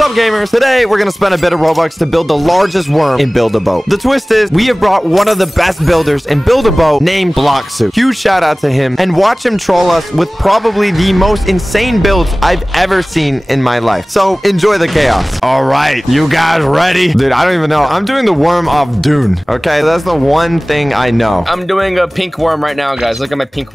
Sup gamers, today we're gonna spend a bit of Robux to build the largest worm in Build-A-Boat. The twist is, we have brought one of the best builders in Build-A-Boat named Block Soup. Huge shout out to him and watch him troll us with probably the most insane builds I've ever seen in my life. So enjoy the chaos. All right, you guys ready? Dude, I don't even know. I'm doing the worm off Dune. Okay, that's the one thing I know. I'm doing a pink worm right now, guys. Look at my pink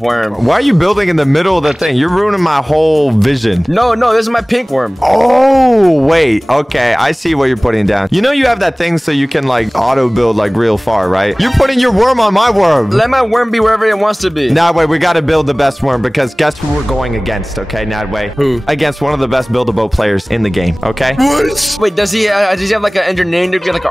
worm. Why are you building in the middle of the thing? You're ruining my whole vision. No, no, this is my pink worm. Oh, wait. Wait, okay, I see what you're putting down. You know you have that thing so you can like auto build like real far, right? You're putting your worm on my worm. Let my worm be wherever it wants to be. Now, wait, we got to build the best worm because guess who we're going against, okay, Nadway? Who? Against one of the best Build-A-Boat players in the game, okay? What? Wait, does he uh, does he have like an engineering degree, like an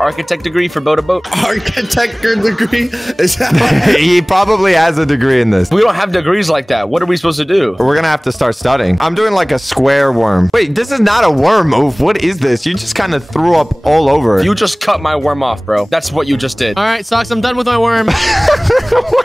architect degree for boat a boat? Architect degree? Is that he probably has a degree in this. We don't have degrees like that. What are we supposed to do? We're gonna have to start studying. I'm doing like a square worm. Wait, this is not a worm, Oof. What is this? You just kind of threw up all over. You just cut my worm off, bro. That's what you just did. All right, Socks, I'm done with my worm.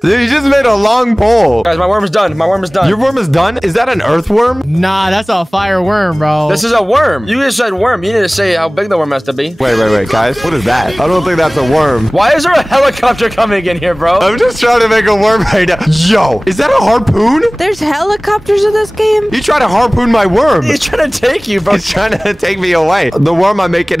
Dude, you just made a long pole. Guys, my worm is done. My worm is done. Your worm is done? Is that an earthworm? nah, that's a fire worm, bro. this is a worm. You just said worm. You need to say how big the worm has to be. Wait, wait, wait, guys. What is that? I don't think that's a worm. Why is there a helicopter coming in here, bro? I'm just trying to make a worm right now. Yo, is that a harpoon? There's helicopters in this game? You try to harpoon my worm. He's trying to take you, bro. He's trying to take me away. The worm I'm making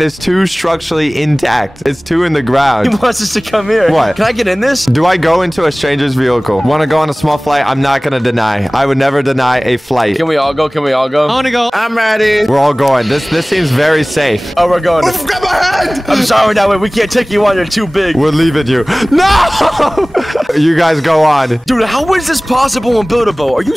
is too structurally intact. It's too in the ground. He wants us to come here. What? Can I get in this? Do I go into a stranger's vehicle? Want to go on a small flight? I'm not going to deny. I would never deny a flight. Can we all go? Can we all go? I want to go. I'm ready. We're all going. This this seems very safe. Oh, we're going. Oh, grab my hand. I'm sorry, that way we can't take you on. You're too big. We're leaving you. No! you guys go on. Dude, how is this possible in Build-A-Boat? Are you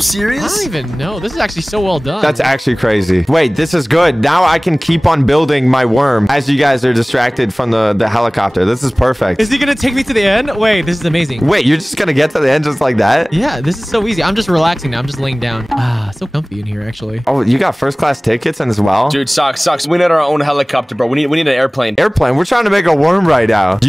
serious? I don't even know. This is actually so well done. That's actually crazy. Wait, this is good. Now I can keep on building my worm as you guys are distracted from the, the helicopter. This is perfect. Is he gonna take me to the end? Wait, this is amazing. Wait, you're just gonna get to the end just like that? Yeah, this is so easy. I'm just relaxing now. I'm just laying down. Ah, so comfy in here, actually. Oh, you got first class tickets and as well? Dude, Socks, Socks. We need our own helicopter, bro. We need we need an airplane. Airplane. We're trying to make a worm right now. Do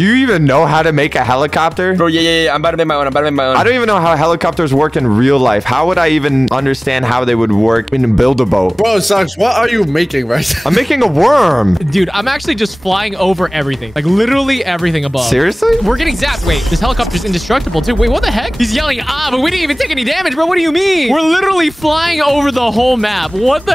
you even know how to make a helicopter? Bro, yeah, yeah, yeah. I'm about to make my own. I'm about to make my own. I don't even know how helicopters work in real life. How would I even understand how they would work in build a boat? Bro, Socks. what are you making right now? I'm making a worm. Dude, I'm actually just flying over everything. Like literally everything above. Seriously? We're getting zapped. Wait, this helicopter's indestructible too. Wait, what the heck? He's yelling, ah, but we didn't even take any damage, bro. What do you mean? We're literally flying over the whole map. What the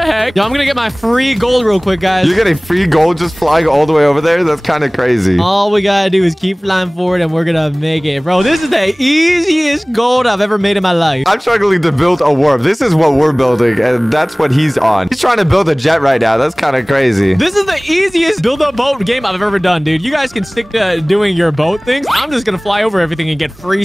heck? Yo, I'm gonna get my free gold real quick, guys. You're getting free gold just flying all the way over there? That's kind of crazy. All we gotta do is keep flying forward and we're gonna make it. Bro, this is the easiest gold I've ever made in my life. I'm struggling to build a worm. This is what we're building, and that's what he's on. He's trying to build a jet right now. That's kind of crazy. This is the easiest build a boat game I've ever done, dude. You guys can stick to doing your boat things. I'm just gonna fly over everything and get free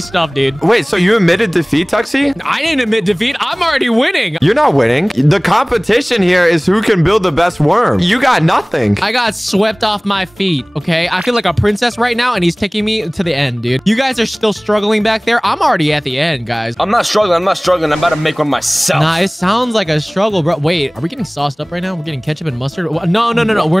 stuff, dude. Wait, so you admitted defeat, Tuxie? I didn't admit defeat. I'm already winning. You're not winning. The competition here is who can build the best worm. You got nothing. I got swept off my feet, okay? I feel like a princess right now, and he's taking me to the end, dude. You guys are still struggling back there. I'm already at the end, guys. I'm not struggling. I'm not struggling. I'm about to make one myself. Nah, it sounds like a struggle, bro. Wait, are we getting sauced up right now? We're getting ketchup and mustard? Wha- No, no, no, no. We're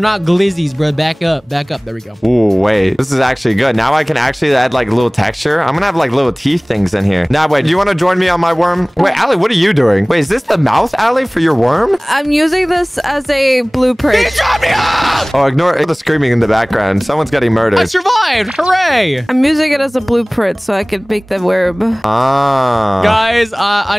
not glizzies, bro. Back up, back up. There we go. Ooh, wait. This is actually good. Now I can actually add like a little texture. I'm gonna have like little teeth things in here. Now, wait, do you want to join me on my worm? Wait, Allie, what are you doing? Wait, is this the mouth, Allie, for your worm? I'm using this as a blueprint. Please drop me off! Oh, ignore the screaming in the background. Someone's getting murdered. I murdered. survived! Hooray! I'm using it as a blueprint so I can make the worm. Ah. Guys, uh, I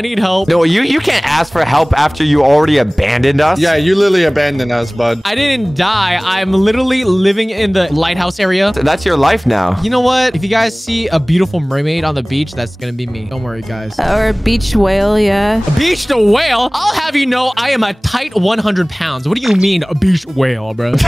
need help. No, you, you can't ask for help after you already abandoned us. Yeah, you literally abandoned us, bud. I didn't die. I'm literally living in the lighthouse area. That's your life now. You know what? If you guys see a beautiful mermaid on the beach, that's gonna be me. Don't worry, guys. Or a beach whale, yeah. A beach to whale? I'll have you know I am a tight 100 pounds. What do you mean a beach whale, bro?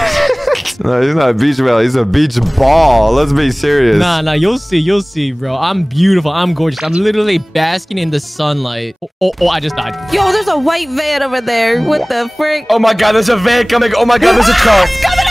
No, he's not a beach whale. He's a beach ball. Let's be serious. nah, nah, you'll see, you'll see, bro. I'm beautiful. I'm gorgeous. I'm literally basking in the sunlight. Oh, oh, oh, I just died. Yo, there's a white van over there. What the frick? Oh my god, there's a van coming. Oh my god, there's a car.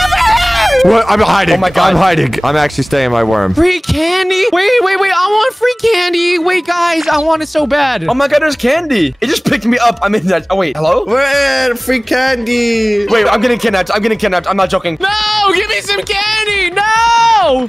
Coming over here! What? I'm hiding. Oh my God. I'm hiding. I'm actually staying my worm. Free candy? Wait, wait, wait. I want free candy. Wait, guys, I want it so bad. Oh my god, there's candy. It just picked me up. I'm in that. Oh wait, hello? Wait, free candy. Wait, I'm getting kidnapped. I'm getting kidnapped. I'm not joking. No, give me some candy. No.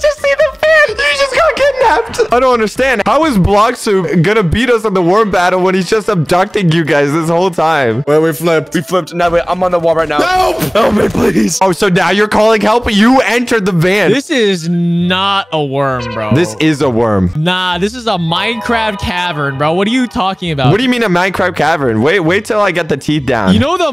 just see the fan. you just got kidnapped. I don't understand. How is Block Soup gonna beat us in the worm battle when he's just abducting you guys this whole time? Wait, we flipped. We flipped. Now wait, I'm on the wall right now. Nope. Help me, please. Oh, so now you're calling help? You entered the van. This is not a worm, bro. This is a worm. Nah, this is a Minecraft cavern, bro. What are you talking about? What do you mean a Minecraft cavern? Wait, wait till I get the teeth down. You know the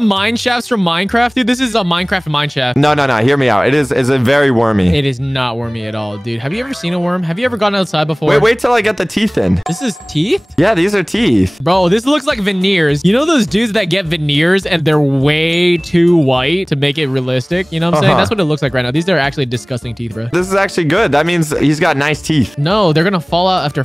mine shafts from Minecraft, dude? This is a Minecraft mine shaft. no, no, no. Hear me out. It is is a very wormy. It is not wormy at all, dude. Have you ever seen a worm? Have you ever gone outside before? Wait, wait till I get the teeth in. This is teeth? Yeah, these are teeth. Bro, this looks like veneers. You know those dudes that get veneers and they're way too white to make it realistic? You know what I'm uh-huh. saying? That's what it looks like right now. These are actually disgusting teeth, bro. This is actually good. That means he's got nice teeth. No, they're gonna fall out after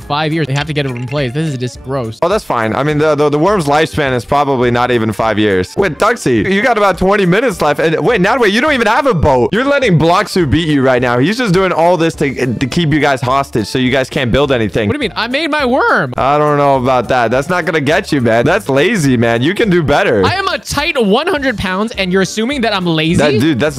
five years. They have to get it replaced. This is just gross. Oh, that's fine. I mean, the, the, the worm's lifespan is probably not even five years. Wait, Duxie, you got about 20 minutes left. And wait, now wait, you don't even have a boat. You're letting Block Soup beat you right now. He's just doing all this to, to keep you guys hostage so you guys can't build anything. What do you mean? I made my worm. I don't know about that. That's not going to get you, man. That's lazy, man. You can do better. I am a tight 100 pounds and you're assuming that I'm lazy? that dude, that's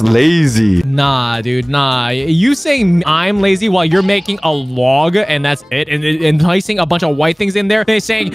lazy. Nah, dude, nah. You saying I'm lazy while you're making a log and that's it, and, enticing a bunch of white things in there. They're saying,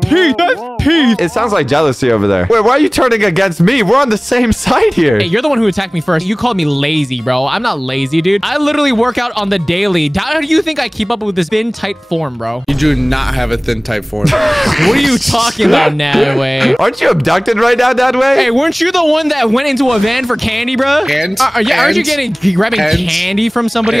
that's teeth, that's teeth. It sounds like jealousy over there. Wait, why are you turning against me? We're on the same side here. Hey, you're the one who attacked me first. You called me lazy, bro. I'm not lazy, dude. I literally work out on the daily. How do you think I keep up with this thin, tight form, bro? You do not have a thin type form. What are you talking about, Nadway? Aren't you abducted right now, that way? Hey, weren't you the one that went into a van for candy, bro? And- Are, are you, aren't you getting grabbing and- candy from somebody,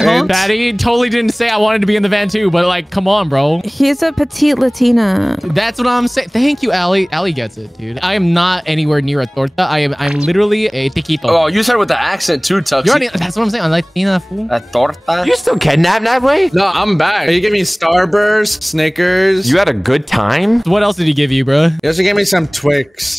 huh? Daddy totally didn't say I wanted to be in the van too, but like, come on, bro. He's a petite Latina. That's what I'm saying. Thank you, Ali. Ali gets it, dude. I am not anywhere near a torta. I am. I'm literally a taquito. Oh, you said with the accent too, Tuxie. You're already, that's what I'm saying. I'm Latina fool. A torta? you still kidnapped that way? no, I'm back. You give me Starburst, Snickers. You had a good time? What else did he give you, bro? He also gave me some Twix.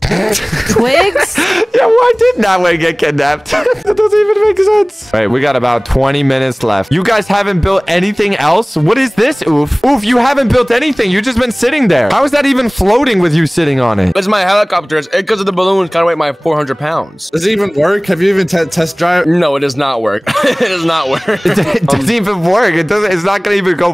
Twigs? Yeah, why did Natway get kidnapped? that doesn't even make sense. All right, we got about 20 minutes left. You guys haven't built anything else? What is this, Oof? Oof, you haven't built anything. You've just been sitting there. How is that even floating with you sitting on it? It's my helicopter. It's because of the balloons. Kind of weigh my 400 pounds. Does it even work? Have you even te- test drive? No, it does not work. it does not work. It doesn't um, even work. It doesn't. It's not gonna even go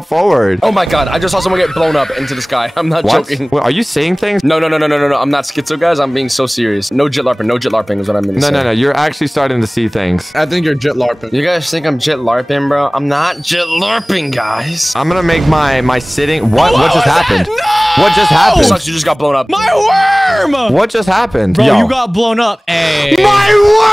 forward. oh my god! I just saw someone get blown up into the sky. I'm not What? joking. Wait, are you saying things? No, no, no, no, no, no, no. I'm not schizo, guys. I'm being so serious. No jit larping. No jit larping is what I'm gonna No, say. no, no. You're actually starting to see things. I think you're jit larping. You guys think I'm jit larping, bro? I'm not jit larping, guys. I'm gonna make my my sitting. What? what just was that? happened? No! What just happened? Socks. You just got blown up. My worm! What just happened? Bro, Yo. you got blown up. Hey. my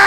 worm!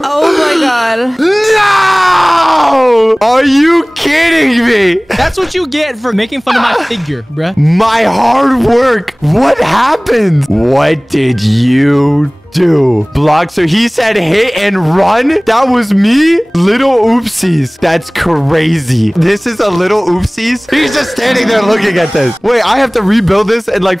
Oh my god. No! Are you kidding me? That's what you get for making fun of my figure, bruh. My hard work. What happened? What did you do? Block. So he said hit and run? That was me? Little oopsies. That's crazy. This is a little oopsies? He's just standing there looking at this. Wait, I have to rebuild this in like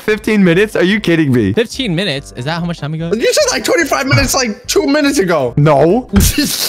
15 minutes? Are you kidding me? 15 minutes. Is that how much time we got? You said like 25 minutes like two minutes ago. No.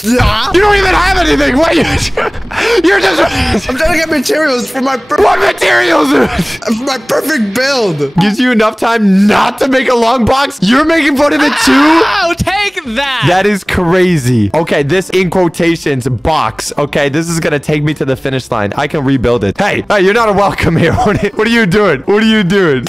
yeah. You don't even have anything. What? You're just... I'm trying to get materials for my per- What materials? for my perfect build. Gives you enough time not to make a long box? You're making fun of it too? Oh, take that. That is crazy. Okay, this in quotations box. Okay, this is gonna take me to the finish line. I can rebuild it. Hey, hey, you're not welcome here. What are you doing? What are you doing?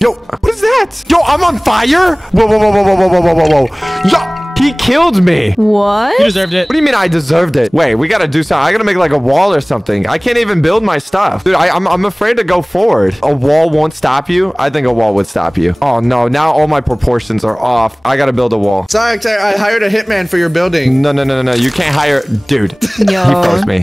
Yo, what is that? Yo, I'm on fire. Whoa, whoa, whoa, whoa, whoa, whoa, whoa, whoa, whoa. Yo, he killed me. What? you deserved it. What do you mean I deserved it? Wait, we gotta do something. I gotta make like a wall or something. I can't even build my stuff. Dude, I, I'm, I'm afraid to go forward. A wall won't stop you? I think a wall would stop you. Oh no, now all my proportions are off. I gotta build a wall. Sorry, I I hired a hitman for your building. No, no, no, no, no. You can't hire... Dude, Yo. he froze me.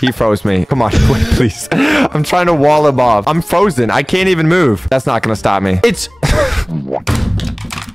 He froze me. Come on, wait, please. I'm trying to wall him off. I'm frozen. I can't even move. That's not gonna stop me. It's...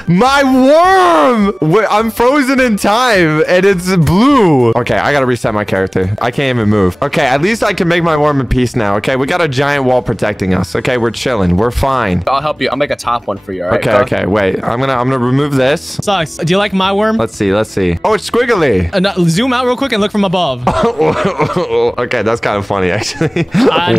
My worm! Wait, I'm frozen in time and it's blue. Okay, I gotta reset my character. I can't even move. Okay, at least I can make my worm in peace now. Okay, we got a giant wall protecting us. Okay, we're chilling. We're fine. I'll help you. I'll make a top one for you. All right. Okay, Carl? okay, wait. I'm gonna I'm gonna remove this. Socks. Do you like my worm? Let's see, let's see. Oh, it's squiggly. Uh, no, zoom out real quick and look from above. okay, that's kind of funny actually. I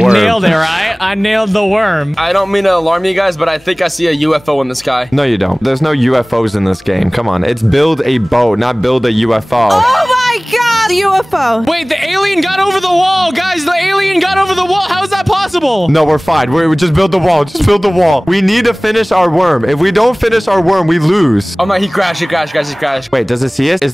Worm. nailed it, right? I nailed the worm. I don't mean to alarm you guys, but I think I see a UFO in the sky. No, you don't. There's no UFOs in this game. Come on, it's build a boat, not build a UFO. Oh my god! UFO. Wait, the alien got over the wall. Guys, the alien got over the wall. How is that possible? No, we're fine. We we just build the wall. Just build the wall. We need to finish our worm. If we don't finish our worm, we lose. Oh my, he crashed, he crashed, guys, he crashed. Wait, does it see us? Is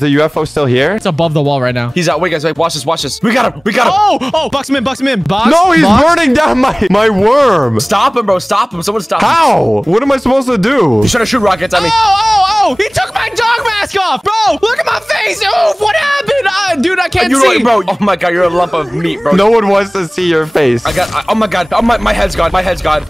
the UFO still here? It's above the wall right now. He's out. Wait, guys, wait, watch this, watch this. We got him, we got him. Oh, oh, box him in, box him in. Box, No, he's box. burning down my, my worm. Stop him, bro, stop him. Someone stop him. How? What am I supposed to do? He's trying to shoot rockets at me. Oh, oh, oh! He took my dog mask off, bro. Look at my face. Oof, what happened? Uh, dude, I can't You're see. right, bro. Oh my god, you're a lump of meat, bro. No one wants to see your face. I got. I, oh my god. Oh my, my head's gone. My head's gone.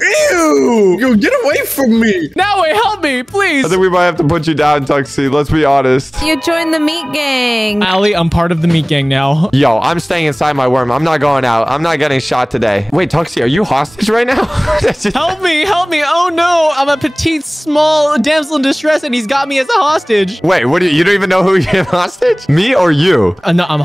Ew! Yo, get away from me! Now, wait, help me, please. I think we might have to put you down, Tuxie. Let's be honest. You joined the meat gang. Allie, I'm part of the meat gang now. Yo, I'm staying inside my worm. I'm not going out. I'm not getting shot today. Wait, Tuxie, are you hostage right now? Help me, help me. Oh no, I'm a petite, small damsel in distress and he's got me as a hostage. Wait, what do you, you don't even know who you have hostage? Me or you? Uh, no, I'm a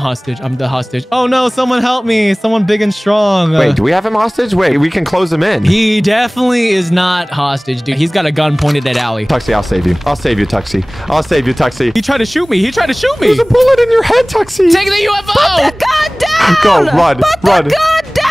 hostage. I'm the hostage. Oh no, someone help me. Someone big and strong. Uh, Wait, do we have him hostage? Wait, we can close him in. he definitely is not hostage, dude. He's got a gun pointed at Allie. Tuxie, I'll save you. I'll save you, Tuxie. I'll save you, Tuxie. He tried to shoot me. He tried to shoot me. There's a bullet in your head, Tuxie. Take the UFO. Put the Gun down! Go, run, Put run. the gun down!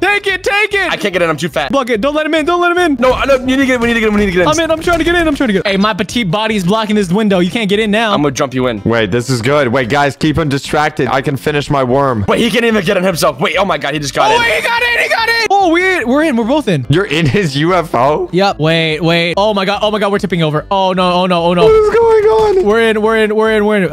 Take it, take it. I can't get in. I'm too fat. Block it. Don't let him in. Don't let him in. No, no, you need to get in. We need to get in. We need to get in. I'm in. I'm trying to get in. I'm trying to get. In. Hey, my petite body is blocking this window. You can't get in now. I'm gonna jump you in. Wait, this is good. Wait, guys, keep him distracted. I can finish my worm. Wait, he can't even get in himself. Wait, oh my god, he just got oh, in. wait, he got in. He got in. Oh, we we're in. We're both in. You're in his UFO? Yep. Wait, wait. Oh my god. Oh my god. We're tipping over. Oh no. Oh no. Oh no. is going on? We're in. We're in. We're in. We're in.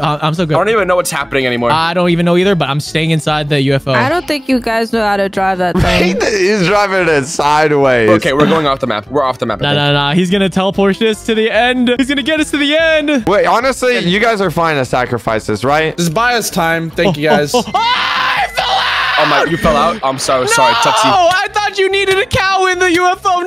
Uh, I'm so good. I don't even know what's happening anymore. I don't even know either, but I'm staying inside the UFO. I don't think you guys know how to drive that He- thing. He's driving it sideways. okay, we're going off the map. We're off the map. I No, think. no, no. He's gonna teleport us to the end. He's gonna get us to the end. Wait, honestly, you guys are fine to sacrifice this, right? Just buy us time. Thank you guys. Oh, I fell out. Oh my, you fell out? I'm so sorry, no, Tuxie. I thought you needed a cow in the UFO.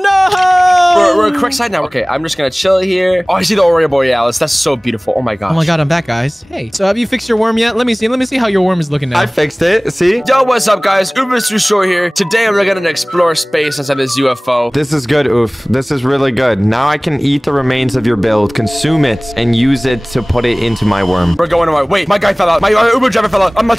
No. We're, we're a quick side now. Okay, I'm just gonna chill here. Oh, I see the Aurora Borealis. That's so beautiful. Oh my gosh. Oh my god, I'm back, guys. Hey, so have you fixed your worm yet? Let me see. Let me see how your worm is looking now. I fixed it. See? Yo, what's up, guys? Uber's too short here. Today, we're gonna explore space inside this UFO. This is good, Oof. This is really good. Now I can eat the remains of your build, consume it, and use it to put it into my worm. We're going away. Wait, my guy fell out. My uh, Uber driver fell out. I'm not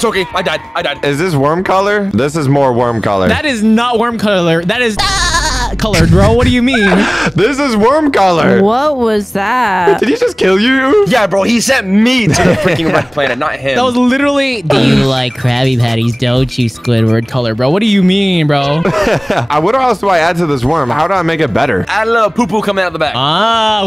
joking. I died. I died. Is this worm color? This is more worm color. that is not worm color. That is colored, bro. What do you mean? this is worm color. What was that? Did he just kill you, Yeah, bro, he sent me to the freaking red planet, not him. That was literally. Do you like Krabby Patties? Don't you, Squidward color, bro? What do you mean, bro? Uh, what else do I add to this worm? How do I make it better? Add a little poo-poo coming out the back. ah,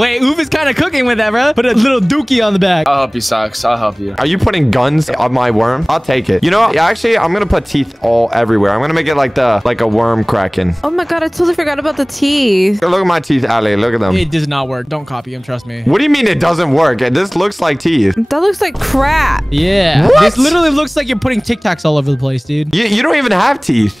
wait. Oof is kind of cooking with that, bro. Put a little dookie on the back. I'll help you, Socks. I'll help you. Are you putting guns on my worm? I'll take it. You know actually, I'm gonna put teeth all everywhere. I'm gonna make it like the like a worm kraken. Oh my god, I totally forgot about the teeth. Look at my teeth, Ali. Look at them. It does not work. Don't copy him. Trust me. What do you mean it doesn't work? This looks like teeth. That looks like crap. Yeah. What? This literally looks like you're putting Tic Tacs all over the place, dude. You, you don't even have teeth.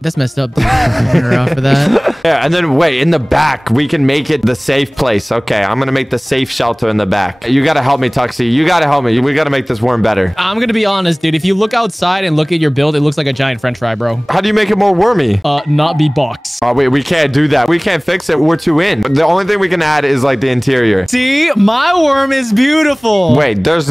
That's messed up. Dude. For that. Yeah, and then wait, in the back, we can make it the safe place. Okay, I'm gonna make the safe shelter in the back. You gotta help me, Tuxie. You gotta help me. We gotta make this worm better. I'm gonna be honest, dude. If you look outside and look at your build, it looks like a giant French fry, bro. How do you make it more wormy? Uh, not be box. Oh, wait, we can't do that. We can't fix it. We're too in. The only thing we can add is like the interior. See, my worm is beautiful. Wait, there's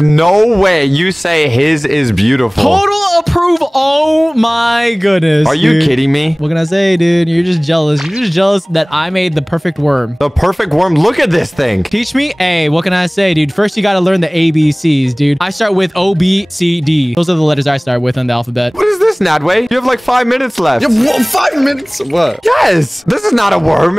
no way you say his is beautiful. Total approve. Oh my goodness. Are you dude. kidding me? What can I say, dude? You're just jealous. You're just jealous that I made the perfect worm. The perfect worm. Look at this thing. Teach me. Hey, what can I say, dude? First, you gotta learn the ABCs, dude. I start with O, B, C, D. Those are the letters I start with on the alphabet. What is this, Nadway? You have like five minutes left. Yeah, wha- five minutes? What? Yes. This is not a worm.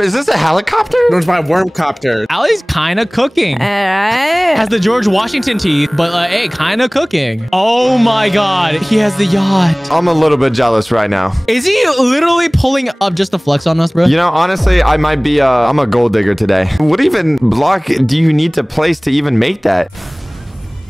Is this a helicopter? Where's my worm copter? Allie's kind of cooking. Alright. Has the George Washington teeth, but uh, hey, kind of cooking. Oh my God, he has the yacht. I'm a little bit jealous right now. Is he literally pulling up just to flex on us, bro? You know, honestly, I might be, uh, I'm a gold digger today. What even block do you need to place to even make that?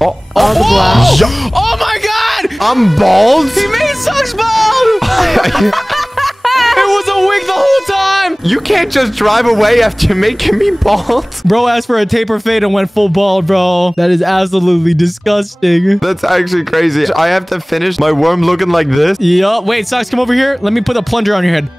Oh, oh, All the blocks. Oh, oh my God! I'm bald? He made Socks bald. it was a wig the whole time. you can't just drive away after making me bald. Bro asked for a taper fade and went full bald, bro. That is absolutely disgusting. That's actually crazy. I have to finish my worm looking like this. Yup. Wait, Socks, come over here. Let me put a plunger on your head.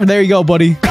There you go, buddy.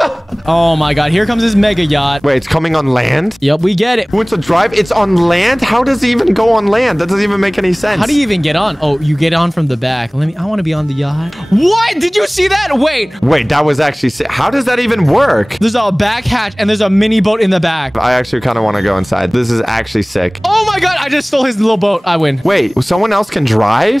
Oh my god, here comes his mega yacht. Wait, it's coming on land? Yep, we get it. Who wants to drive? It's on land? How does it even go on land? That doesn't even make any sense. How do you even get on? Oh, you get on from the back. Let me. I want to be on the yacht. What? Did you see that? Wait. Wait, that was actually... How does that even work? There's a back hatch and there's a mini boat in the back. I actually kind of want to go inside. This is actually sick. Oh my god! I just stole his little boat. I win. Wait, someone else can drive?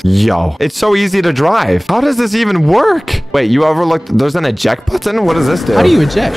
Yo, it's so easy to drive. How does this even work? Wait, you overlooked... There's an eject button? What does this do? How do you eject?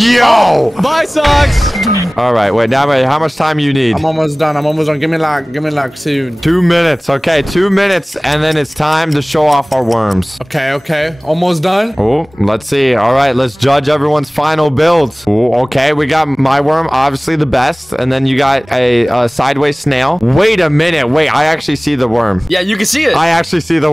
Yo! Bye, socks. All right, wait, now wait, how much time you need? I'm almost done. I'm almost done. Give me like, give me like soon. Two minutes. Okay, two minutes, and then it's time to show off our worms. Okay, okay. Almost done. Oh, let's see. All right, let's judge everyone's final builds. Oh, okay, we got my worm, obviously the best, and then you got a, a sideways snail. Wait a minute. Wait, I actually see the worm. Yeah, you can see it. I actually see the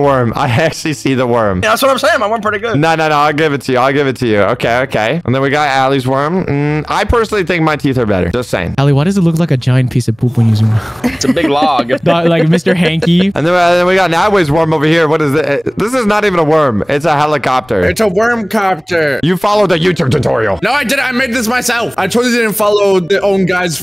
worm. I actually see the worm. Yeah, that's what I'm saying. My one pretty good. No, no, no. I'll give it to you. I'll give it to you. Okay, okay. And then we got Allie's worm. Mm, I personally think my teeth are better. Just saying. Ali, why does it look like a giant piece of poop when you zoom out? It's a big log. Not like Mr. Hanky. And then, uh, then we got Noway's worm over here. What is it? This is not even a worm. It's a helicopter. It's a worm copter. You followed the YouTube tutorial. No, I didn't. I made this myself. I totally didn't follow the own guy's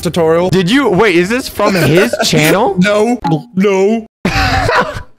tutorial. Did you wait? Is this from his channel? No, no.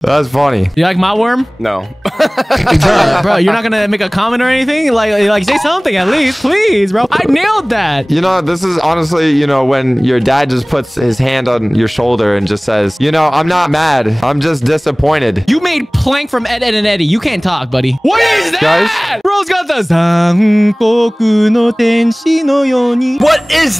That's funny. You like my worm? No. bro, bro, you're not gonna make a comment or anything? Like, like say something at least, please, bro. I nailed that. You know, this is honestly, you know, when your dad just puts his hand on your shoulder and just says, you know, I'm not mad. I'm just disappointed. You made plank from Ed, Ed, and Eddy. You can't talk, buddy. What is that? Guys? Bro's got the Sankoku no tenshi no yoni. what is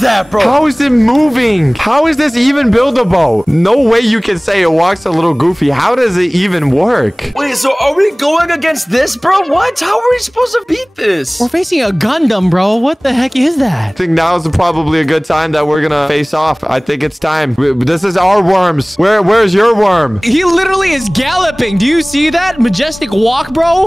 that, bro? How is it moving? How is this even buildable? No way you can say it walks a little goofy. How does it even work? Wait, so are we going against this, bro? What? How are we supposed to beat this? We're facing a Gundam, bro. What the heck is that? I think now is probably a good time that we're gonna face off. I think it's time. This is our worms. Where where's your worm? He literally is galloping. Do you see that majestic walk, bro?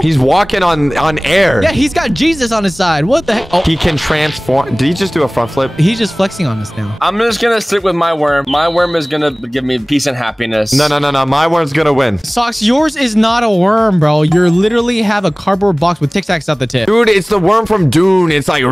He's walking on on air. Yeah, he's got Jesus on his side. What the heck? Oh, He can transform. Did he just do a front flip? he's just flexing on us now. I'm just gonna stick with my worm. My worm is gonna give me peace and happiness. No, no, no, no. My worm's gonna win. Socks, yours is not a worm, bro. You literally have a cardboard box with Tic Tacs at the tip. Dude, it's the worm from Dune. It's like.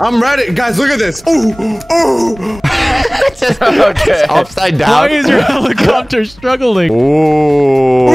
I'm ready, guys. Look at this. Ooh, ooh. okay. Upside down. Why is your helicopter struggling? Ooh.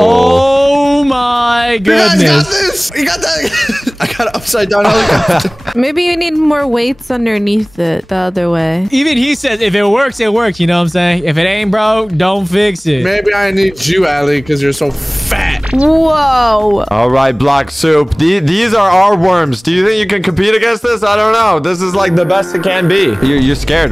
Oh my You guys got goodness. This. You got that. I got an upside down helicopter. Maybe you need more weights underneath it the other way. Even he says if it works, it works. You know what I'm saying? If it ain't broke, don't fix it. Maybe I need you, Ali, because you're so fat. Whoa. All right, Block Soup. The- these are our worms. Do you think you can compete against this? I don't know. This is like the best it can be. You're, you're scared,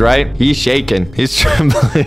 right? He's shaking. He's trembling.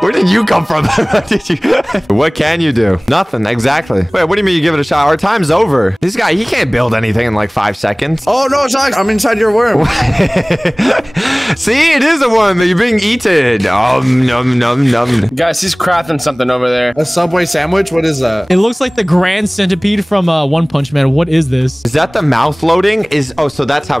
Where did you come from? Did you- what can you do? Nothing. Exactly. Wait, what do you mean you give it a shot? Our time's over. This guy, he can't build anything in like five seconds. Oh no, Socks. I'm inside your worm. See, it is a worm. That you're being eaten. Um, num, num, num. Guys, he's crafting something over there. A Subway sandwich? What is that? It looks like the Grand Centipede from uh, One Punch Man. What is this? Is that the mouth loading? Is oh, so that's how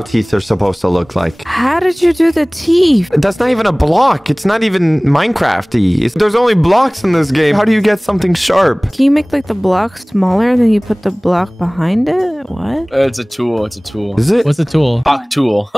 teeth are supposed to look like. How did you do the teeth? That's not even a block. It's not even Minecrafty. It's, there's only blocks in this game. How do you get something sharp? Can you make like the block smaller than you put the block behind it? What? It's a tool. It's a tool. Is it? What's the tool? Hawk tool.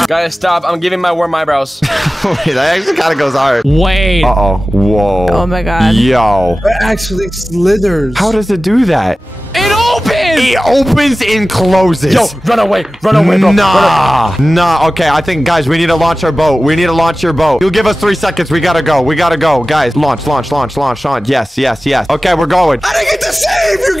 Guys, stop. I'm giving my worm eyebrows. Wait, that actually kind of goes hard. Wait. Uh oh. Whoa. Oh my god. Yo. It actually slithers. How does it do that? It opens! It opens and closes. Yo, run away. Run away, bro. Run away. Nah, nah. Okay, I think, guys, we need to launch our boat. We need to launch your boat. You'll give us three seconds. We gotta go. We gotta go, guys. Launch, launch, launch, launch, launch. Yes, yes, yes. Okay, we're going. I didn't get to save you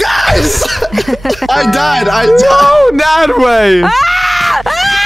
guys. I died. I died. Oh, that way.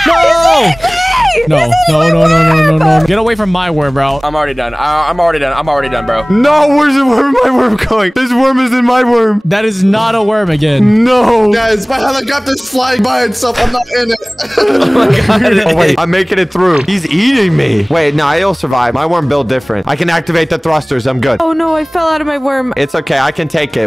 No! No, no, no, no, no, no, no. Get away from my worm, bro. I'm already done. I, I'm already done. I'm already done, bro. No, where's the where my worm going? This worm is in my worm. That is not a worm again. No. Guys, my helicopter's flying by itself. I'm not in it. oh, my God! wait, I'm making it through. He's eating me. Wait, no, he'll survive. My worm built different. I can activate the thrusters. I'm good. Oh no, I fell out of my worm. It's okay. I can take it.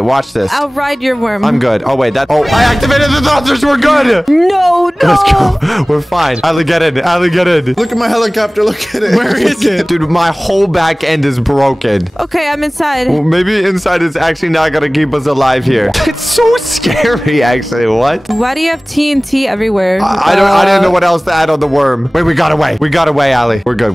Watch this. I'll ride your worm. I'm good. Oh, wait. That. Oh, I activated the thrusters. We're good. no, no. Let's go. We're fine. Ali, get in. Ali, get get in. Look at my helicopter. Look at it. Where is it? Dude, my whole back end is broken. Okay, I'm inside. Well, maybe inside is actually not gonna keep us alive here. It's so scary, actually. What? Why do you have TNT everywhere? I don't. I didn't know Uh, what else to add on the worm. Wait, we got away. We got away, Allie. We're good.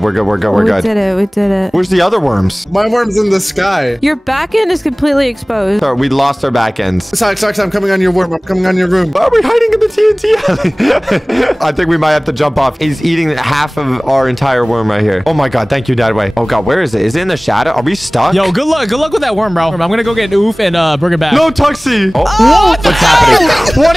We're good. We're good. We're we good. We did it. We did it. Where's the other worms? My worm's in the sky. Your back end is completely exposed. Sorry, we lost our back ends. Socks, socks, I'm coming on your worm. I'm coming on your room. Why are we hiding in the TNT alley? I think we might have to jump off. He's eating half of our entire worm right here. Oh my god, thank you, Dadway. Oh god, where is it? Is it in the shadow? Are we stuck? Yo, good luck. Good luck with that worm, bro. I'm gonna go get Oof and uh, bring it back. No, Tuxie. Oh, what? What's happening? What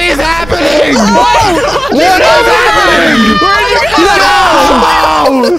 is happening? What is happening? Where'd you go? No!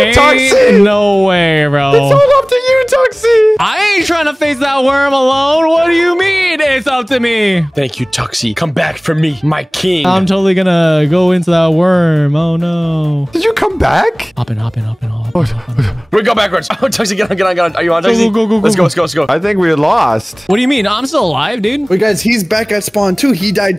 Ain't Tuxie. no way, bro. It's all up to you, Tuxie. I ain't trying to face that worm alone. What do you mean? It's up to me. Thank you, Tuxie. Come back for me, my king. I'm totally gonna go into that worm. Oh no. Did you come back? Hop in, hop in, hop in, hop in. Hop in. we go backwards. Oh, Tuxie, get on, get on, get on. Are you on, Go, Tuxie? go, go, go, let's go, go, let's go, let's go. I think we lost. What do you mean? I'm still alive, dude. Wait, guys, he's back at spawn too. He died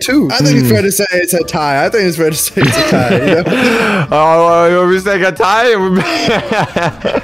too. I think it's fair to say it's a tie. I think it's fair to say it's a tie. You know? Oh, uh, we saying a tie?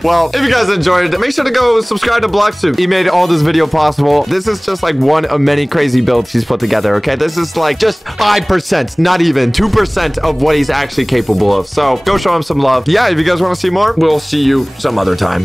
well, if you guys enjoyed it, make sure to go subscribe to Block Soup. He made all this video possible. This is just like one of many crazy builds he's put together, okay? This is like just 5%, not even 2% of what he's actually capable of. So go show him some love. Yeah, if you guys want to see more, we'll see you some other time.